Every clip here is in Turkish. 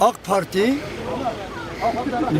AK Parti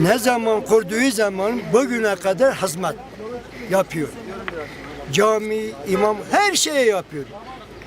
ne zaman kurduğu zaman bugüne kadar hizmet yapıyor. Cami, imam her şeyi yapıyor.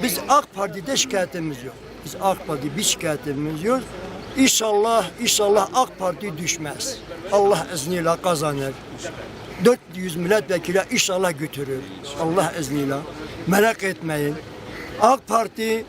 Biz AK Parti'de şikayetimiz yok. Biz AK Parti bir şikayetimiz yok. İnşallah, inşallah AK Parti düşmez. Allah izniyle kazanır. 400 milletvekili inşallah götürür. Allah izniyle. Merak etmeyin. AK Parti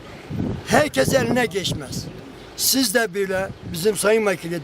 herkes eline geçmez. Siz de bile, bizim sayın vekili.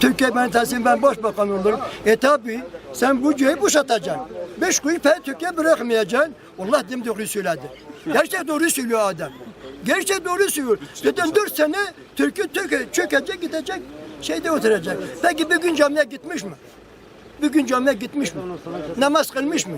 Türkiye mentesim ben başbakan olurum. E tabi sen bu cüyü boşatacaksın. Beş kuruş per Türkiye bırakmayacaksın. Allah dem doğru söyledi. Gerçek doğru söylüyor adam. Gerçek doğru söylüyor. Zaten dört sene Türkiye, Türkiye çökecek gidecek şeyde oturacak. Peki bir gün camiye gitmiş mi? Bir gün camiye gitmiş mi? Namaz kılmış mı?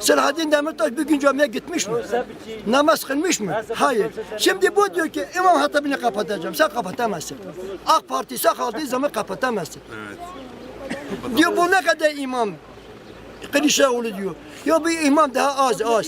Selahattin Demirtaş bir gün camiye gitmiş mi? Namaz kılmış mı? Hayır. Şimdi bu diyor ki İmam Hatip'ini kapatacağım. Sen kapatamazsın. AK Parti kaldığı zaman kapatamazsın. Diyor bu ne kadar imam? Kılıçdaroğlu diyor. Ya bu imam daha az az.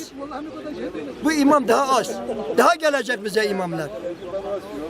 Bu imam daha az. Daha gelecek bize imamlar.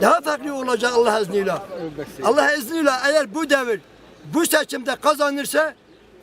Daha farklı olacak Allah izniyle. Allah izniyle eğer bu devir bu seçimde kazanırsa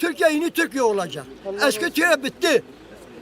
Türkiye yeni Türkiye olacak. Eski Türkiye bitti.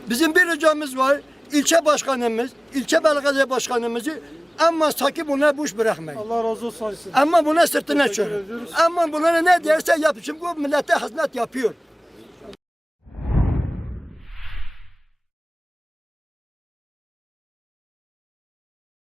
Bizim bir ricamız var. İlçe başkanımız, ilçe belediye başkanımızı ama sakın buna boş bırakmayın. Allah razı olsun. Ama buna sırtına çökün. Ama bunlara ne derse. Çünkü bu millete hizmet yapıyor.